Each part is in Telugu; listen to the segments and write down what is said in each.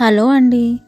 హలో అండి.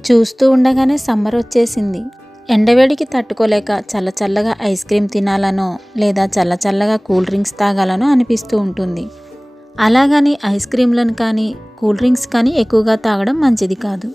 చూస్తూ ఉండగానే సమ్మర్ వచ్చేసింది. ఎండవేడికి తట్టుకోలేక చల్ల చల్లగా ఐస్ క్రీమ్ తినాలనో లేదా చల్లచల్లగా కూల్ డ్రింక్స్ తాగాలనో అనిపిస్తూ ఉంటుంది. అలాగని ఐస్ క్రీమ్లను కానీ కూల్ డ్రింక్స్ కానీ ఎక్కువగా తాగడం మంచిది కాదు.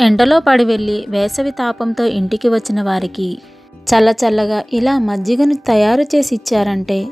ఎండలో పడి వెళ్ళి వేసవి తాపంతో ఇంటికి వచ్చిన వారికి చల్ల చల్లగా ఇలా మజ్జిగను తయారు చేసి ఇచ్చారంటే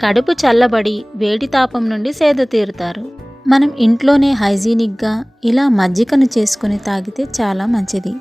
కడుపు చల్లబడి వేడి తాపం నుండి సేద తీరుతారు. మనం ఇంట్లోనే హైజీనిక్గా ఇలా మజ్జికను చేసుకుని తాగితే చాలా మంచిది.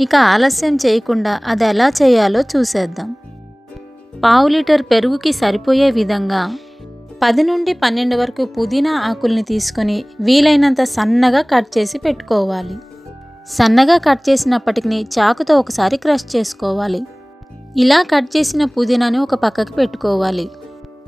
ఇక ఆలస్యం చేయకుండా అది ఎలా చేయాలో చూసేద్దాం. పావు లీటర్ పెరుగుకి సరిపోయే విధంగా పది నుండి పన్నెండు వరకు పుదీనా ఆకుల్ని తీసుకొని వీలైనంత సన్నగా కట్ చేసి పెట్టుకోవాలి. సన్నగా కట్ చేసినప్పటికీ చాకుతో ఒకసారి క్రష్ చేసుకోవాలి. ఇలా కట్ చేసిన పుదీనాని ఒక పక్కకి పెట్టుకోవాలి.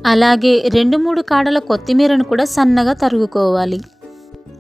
అలాగే రెండు మూడు కాడల కొత్తిమీరను కూడా సన్నగా తరుగుకోవాలి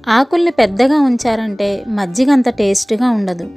ఆకుల్ని పెద్దగా ఉంచారంటే మజ్జిగ అంత టేస్ట్గా ఉండదు.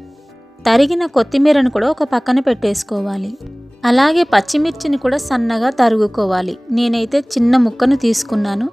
తరిగిన కొత్తిమీరను కూడా ఒక పక్కన పెట్టేసుకోవాలి. అలాగే పచ్చిమిర్చిని కూడా సన్నగా తరుగుకోవాలి నేనైతే చిన్న ముక్కను తీసుకున్నాను.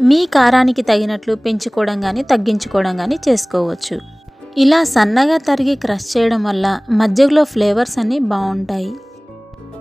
మీ కారానికి తగినట్లు పెంచుకోవడం కానీ తగ్గించుకోవడం కానీ చేసుకోవచ్చు. ఇలా సన్నగా తరిగి క్రష్ చేయడం వల్ల మజ్జిగలో ఫ్లేవర్స్ అన్నీ బాగుంటాయి.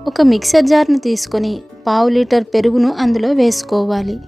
ఒక మిక్సర్ జార్ని తీసుకొని పావు లీటర్ పెరుగును అందులో వేసుకోవాలి.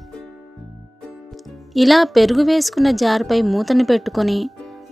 ఇలా పెరుగు వేసుకున్న జార్పై మూతను పెట్టుకొని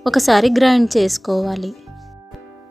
ఒకసారి గ్రైండ్ చేసుకోవాలి.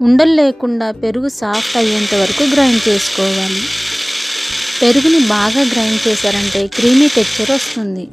ఉండలు లేకుండా పెరుగు సాఫ్ట్ అయ్యేంత వరకు గ్రైండ్ చేసుకోవాలి. పెరుగుని బాగా గ్రైండ్ చేశారంటే క్రీమీ టెక్చర్ వస్తుంది.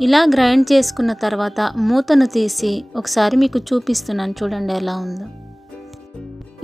ఇలా గ్రైండ్ చేసుకున్న తర్వాత మూతను తీసి ఒకసారి మీకు చూపిస్తున్నాను చూడండి ఎలా ఉందో.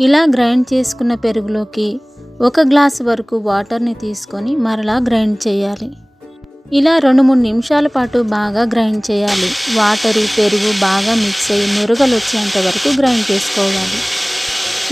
ఇలా గ్రైండ్ చేసుకున్న పెరుగులోకి ఒక గ్లాస్ వరకు వాటర్ని తీసుకొని మరలా గ్రైండ్ చేయాలి. ఇలా రెండు మూడు నిమిషాల పాటు బాగా గ్రైండ్ చేయాలి. వాటరు పెరుగు బాగా మిక్స్ అయ్యి మురుగలు వచ్చేంత వరకు గ్రైండ్ చేసుకోవాలి.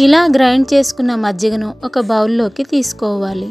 ఇలా గ్రైండ్ చేసుకున్న మజ్జిగను ఒక బౌల్లోకి తీసుకోవాలి.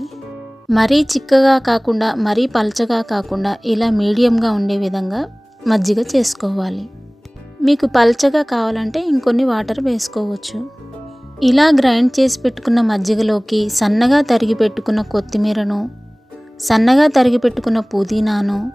మరీ చిక్కగా కాకుండా మరీ పల్చగా కాకుండా ఇలా మీడియంగా ఉండే విధంగా మజ్జిగ చేసుకోవాలి. మీకు పల్చగా కావాలంటే ఇంకొన్ని వాటర్ వేసుకోవచ్చు. ఇలా గ్రైండ్ చేసి పెట్టుకున్న మజ్జిగలోకి సన్నగా తరిగి పెట్టుకున్న కొత్తిమీరను సన్నగా తరిగి పెట్టుకున్న పుదీనాను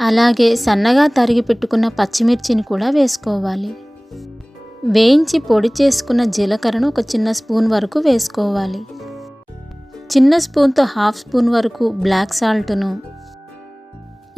అలాగే సన్నగా తరిగి పెట్టుకున్న పచ్చిమిర్చిని కూడా వేసుకోవాలి. వేయించి పొడి చేసుకున్న జీలకర్రను ఒక చిన్న స్పూన్ వరకు వేసుకోవాలి. చిన్న స్పూన్తో హాఫ్ స్పూన్ వరకు బ్లాక్ సాల్ట్ను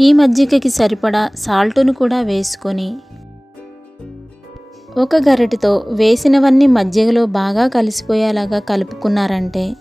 ఈ మజ్జిగకి సరిపడా సాల్ట్ను కూడా వేసుకొని ఒక గరిటతో వేసినవన్నీ మజ్జిగలో బాగా కలిసిపోయేలాగా కలుపుకున్నారంటే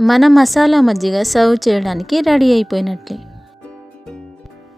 మన మసాలా మజ్జిగ సర్వ్ చేయడానికి రెడీ అయిపోయినట్లే.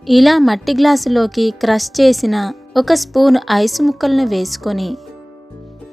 ఇలా మట్టి గ్లాసులోకి క్రష్ చేసిన ఒక స్పూన్ ఐస్ ముక్కలను వేసుకొని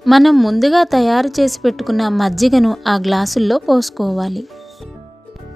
మనం ముందుగా తయారు చేసి పెట్టుకున్న మజ్జిగను ఆ గ్లాసుల్లో పోసుకోవాలి.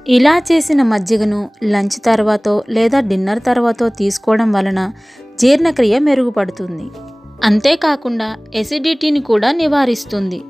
ఇలా చేసిన మజ్జిగను లంచ్ తర్వాతో లేదా డిన్నర్ తర్వాతో తీసుకోవడం వలన జీర్ణక్రియ మెరుగుపడుతుంది. అంతేకాకుండా ఎసిడిటీని కూడా నివారిస్తుంది.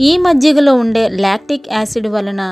ఈ మజ్జిగలో ఉండే లాక్టిక్ యాసిడ్ వలన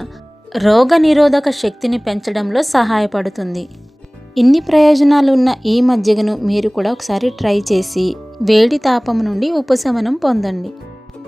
రోగ నిరోధక శక్తిని పెంచడంలో సహాయపడుతుంది. ఇన్ని ప్రయోజనాలు ఉన్న ఈ మజ్జిగను మీరు కూడా ఒకసారి ట్రై చేసి వేడి తాపం నుండి ఉపశమనం పొందండి.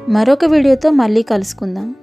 మరొక వీడియోతో మళ్ళీ కలుసుకుందాం.